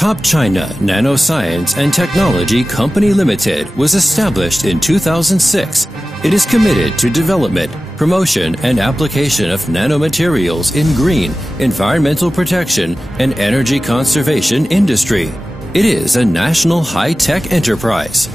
Top China Nanoscience and Technology Company Limited was established in 2006. It is committed to development, promotion, and application of nanomaterials in green, environmental protection, and energy conservation industry. It is a national high-tech enterprise.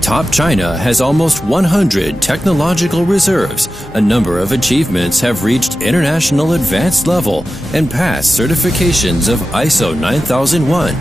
Top China has almost 100 technological reserves. A number of achievements have reached international advanced level and passed certifications of ISO 9001,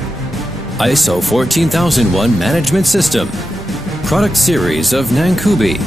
ISO 14001 Management System, product series of Nankubi.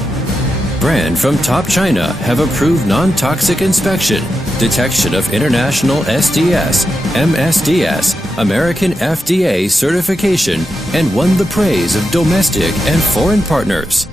Brand from Top China have approved non-toxic inspection, detection of international SDS, MSDS, American FDA certification, and won the praise of domestic and foreign partners.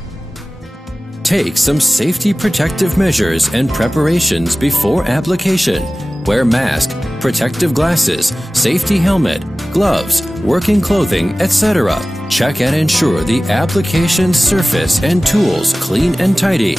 Take some safety protective measures and preparations before application. Wear mask, protective glasses, safety helmet, gloves, working clothing, etc. Check and ensure the application surface and tools clean and tidy.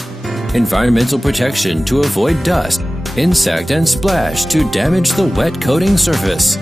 Environmental protection to avoid dust, insect, and splash to damage the wet coating surface.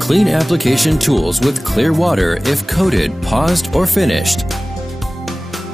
Clean application tools with clear water if coated, paused, or finished.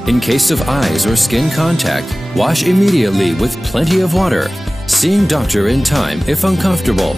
In case of eyes or skin contact, wash immediately with plenty of water. Seeing doctor in time if uncomfortable.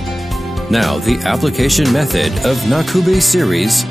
Now, the application method of Nakube series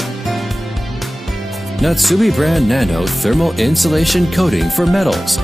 Natsubi brand Nano Thermal Insulation Coating for Metals.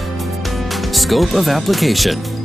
Scope of application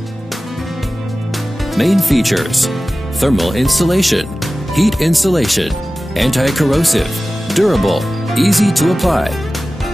Main features Thermal insulation, heat insulation, anti corrosive, durable, easy to apply.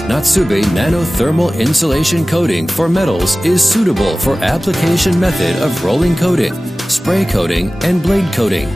Natsubi Nano Thermal Insulation Coating for metals is suitable for application method of rolling coating, spray coating, and blade coating.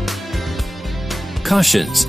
Cautions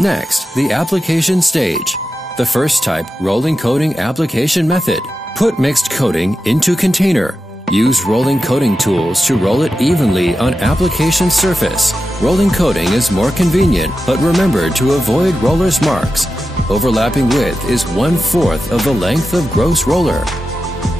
Next, the application stage. The first type, rolling coating application method. Put mixed coating into container. Use rolling coating tools to roll it evenly on application surface. Rolling coating is more convenient, but remember to avoid roller's marks. Overlapping width is one fourth of the length of gross roller.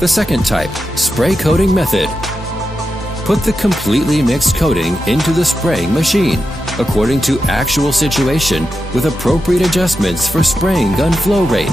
The second type, spray coating method. Put the completely mixed coating into the spraying machine according to actual situation with appropriate adjustments for spraying gun flow rate.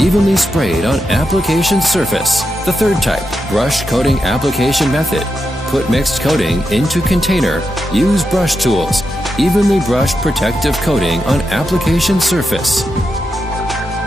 Evenly sprayed on application surface. The third type, brush coating application method. Put mixed coating into container. Use brush tools. Evenly brush protective coating on application surface.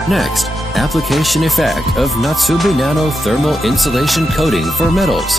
Next, application effect of Natsubi Nano Thermal Insulation Coating for metals.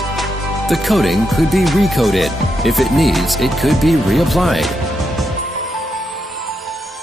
The coating could be recoated. If it needs, it could be reapplied.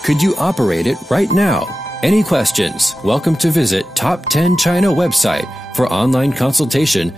Could you operate it right now? Any questions? Welcome to visit Top 10 China website for online consultation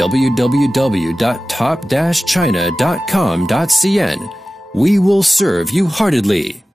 www.top-china.com.cn. We will serve you heartedly.